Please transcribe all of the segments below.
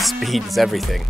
speed is everything.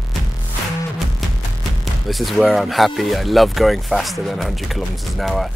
This is where I'm happy. I love going faster than 100 kilometers an hour.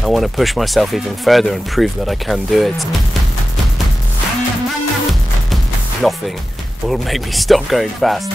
I want to push myself even further and prove that I can do it. Nothing will make me stop going fast.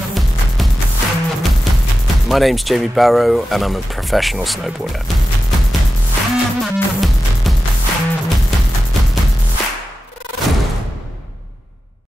My name's Jamie Barrow and I'm a professional snowboarder.